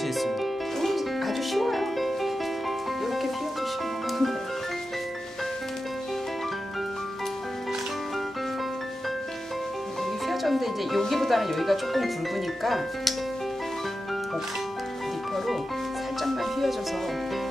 자신 있습니다. 음, 아주 쉬워요. 이렇게 하면 돼요. 여기 휘어졌는데 이제 여기보다는 여기가 조금 굵으니까 목 니퍼로 살짝만 휘어줘서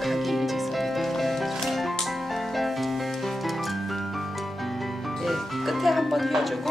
각이 일직선이 되게 네, 끝에 한 번 휘어주고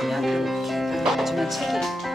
그냥 이렇게 휘어주면 책이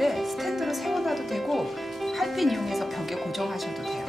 근데 스탠드로 세워놔도 되고 할핀 이용해서 벽에 고정하셔도 돼요.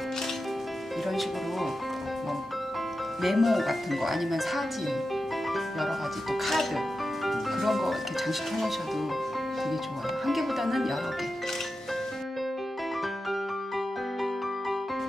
이런 식으로 뭐 메모 같은 거 아니면 사진 여러 가지 또 카드 그런 거 이렇게 장식해 놓으셔도 되게 좋아요. 한 개보다는 여러 개.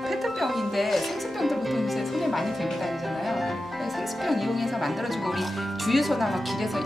페트병인데 생수병들 보통 요새 손에 많이 들고 다니잖아요. 근데 생수병 이용해서 만들어주고 우리 주유소나 막 길에서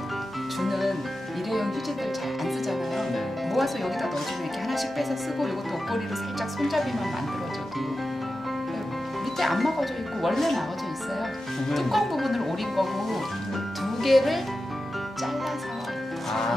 주는 일회용 휴지들 잘 안 쓰잖아요. 모아서 여기다 넣어주면 이렇게 하나씩 빼서 쓰고 이것도 옷걸이로 살짝 손잡이만 만들어줘도. 밑에 안 막아져 있고 원래 막아져 있어요. 뚜껑 부분을 오린 거고 두 개를 잘라서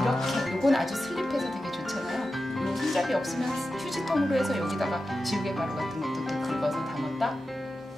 이렇게 요건 아주 슬립해서 되게 좋잖아요. 요 손잡이 없으면 휴지통으로 해서 여기다가 지우개 가루 같은 것도 또 긁어서 담았다.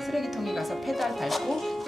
쓰레기통에 가서 페달 밟고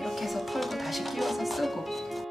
이렇게 해서 털고 다시 끼워서 쓰고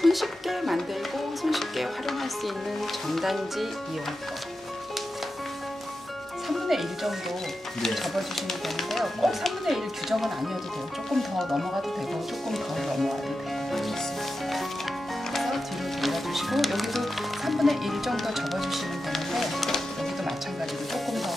손쉽게 만들고 손쉽게 활용할 수 있는 전단지 이용법 3분의 1 정도 네. 접어주시면 되는데요. 꼭 3분의 1 규정은 아니어도 돼요. 조금 더 넘어가도 되고 조금 덜 넘어가도 되고 그래서 뒤로 돌려주시고 여기도 3분의 1 정도 접어주시면 되는데 여기도 마찬가지로 조금 더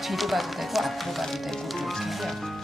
뒤로 가도 되고 앞으로 가도 되고 이렇게 해요.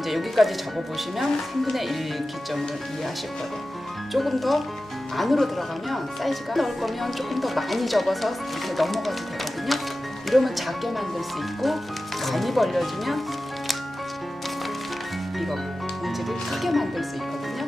이제 여기까지 접어보시면 3분의 1 기점을 이해하실 거예요. 조금 더 안으로 들어가면 사이즈가 넣을 거면 조금 더 많이 접어서 이렇게 넘어가도 되거든요. 이러면 작게 만들 수 있고 많이 벌려주면 이거 봉지를 크게 만들 수 있거든요.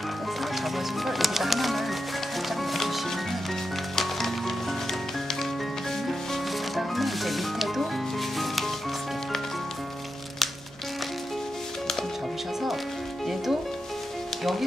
그래서 접어진 걸 여기다 하나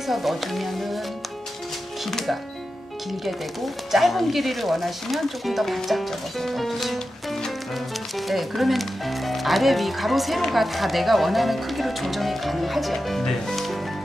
여기서 넣어주면은 길이가 길게 되고 짧은 길이를 원하시면 조금 더 바짝 접어서 넣어주시고 네 그러면 아래 위 가로 세로가 다 내가 원하는 크기로 조정이 가능하죠? 네.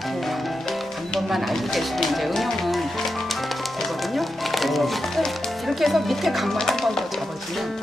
그 방법만 알고 계시면 이제 응용은 되거든요. 네, 이렇게 해서 밑에 각만 한 번 더 잡아주면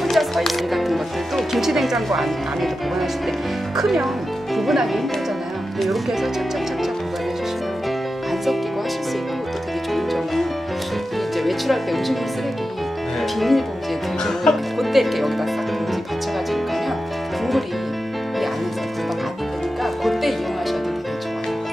혼자 서 있을 같은 것들도 김치냉장고 안, 안에도 보관하실 때 크면 구분하기 힘들잖 근데 이렇게 해서 착착착착 보관해 주시면 안 섞이고 하실 수 있고 또 되게 좋은 점은 이제 외출할 때 음식물 쓰레기 네. 비닐봉지에 들고 그때 이렇게 여기다 싹 봉지 받쳐가지고 가면 국물이 이 안에서 금방 안 되니까 그때 이용하셔도 되게 좋아요.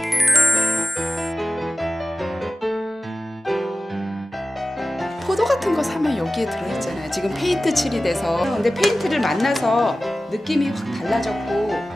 포도 같은 거 사면 여기에 들어있잖아요. 지금 페인트 칠이 돼서. 근데 페인트를 만나서 느낌이 확 달라졌고 또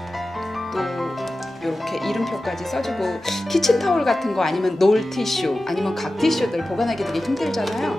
이렇게 이름표까지 써주고 키친타올 같은 거 아니면 놀 티슈 아니면 각 티슈들 보관하기 되게 힘들잖아요.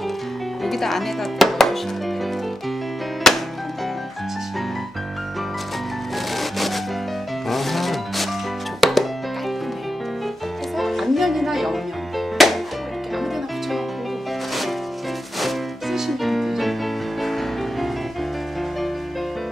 여기다 안에다 넣어주시면 돼요.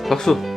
박수.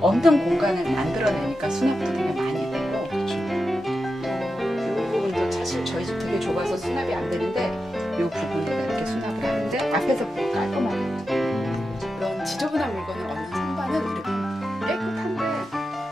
없는 공간을 만들어내니까 수납도 되게 많이 되고. 또이 부분도 사실 저희 집 되게 좁아서 수납이 안 되는데 이 부분에다 이렇게 수납을 하는데 앞에서 보고 깔끔하게 그런 지저분한 물건을 얹는 선반은 이렇게 깨끗한데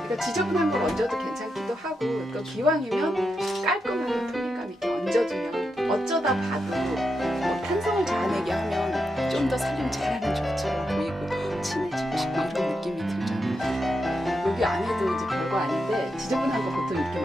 그러니까 지저분한 걸 얹어도 괜찮기도 하고 그러니까 기왕이면 깔끔하게 통일감 있게 얹어주면 어쩌다 봐도 뭐 탄성을 자아내게 하면 좀 더 살림 잘하는 조처럼 보이고 친해지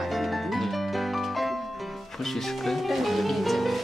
마당이거든요. 볼 수 있을까요? 여기 이제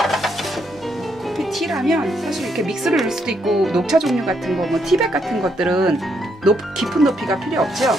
커피 티라면 사실 이렇게 믹스를 넣을 수도 있고 녹차 종류 같은 거, 뭐 티백 같은 것들은 높, 깊은 높이가 필요 없죠.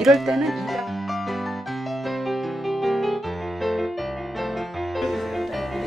이럴 때는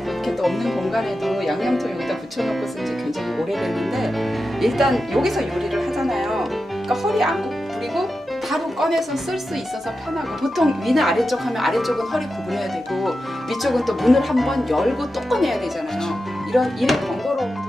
이렇게 또 없는 공간에도 양념통 여기다 붙여놓고 쓴 지 굉장히 오래됐는데 일단 여기서 요리를 하잖아요. 그러니까 허리 안 구부리고 바로 꺼내서 쓸 수 있어서 편하고 보통 위나 아래쪽 하면 아래쪽은 허리 구부려야 되고 위쪽은 또 문을 한번 열고 또 꺼내야 되잖아요. 이런 일의 번거로움도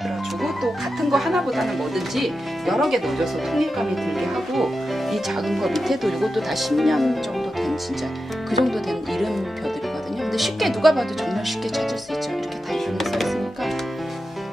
줄어주고 또 같은 거 하나보다는 뭐든지 여러 개 넣어줘서 통일감이 들게 하고 이 작은 거 밑에도 이것도 다 10년 정도 된 진짜 그 정도 된 이름표들이거든요. 근데 쉽게 누가 봐도 정말 쉽게 찾을 수 있죠. 이렇게 다 이름이 써 있으니까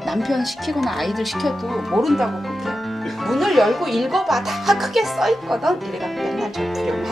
남편 시키거나 아이들 시켜도 모른다고 그렇게 문을 열고 읽어봐 다 크게 써 있거든. 이래가 맨날 좀 부려워.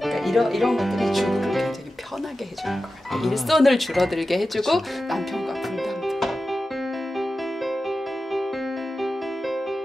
그러니까 이런 이런 것들이 주부를 굉장히 편하게 해주는 것 같아요. 아. 일손을 줄어들게 해주고 남편과 분담도.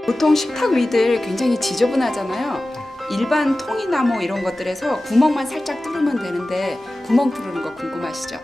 보통 식탁 위들 굉장히 지저분하잖아요. 일반 통이나 뭐 이런 것들에서 구멍만 살짝 뚫으면 되는데 구멍 뚫는 거 궁금하시죠?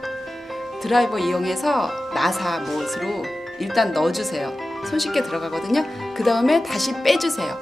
드라이버 이용해서 나사 못으로 일단 넣어주세요. 손쉽게 들어가거든요. 그 다음에 다시 빼주세요.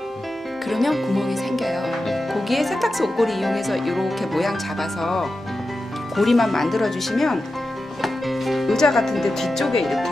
그러면 구멍이 생겨요. 거기에 세탁소 옷고리 이용해서 이렇게 모양 잡아서 고리만 만들어 주시면 의자 같은데 뒤쪽에 이렇게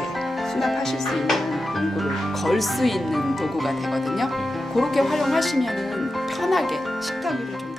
수납하실 수 있는 공구를 걸 수 있는 도구가 되거든요. 그렇게 활용하시면 편하게 식탁 위를 좀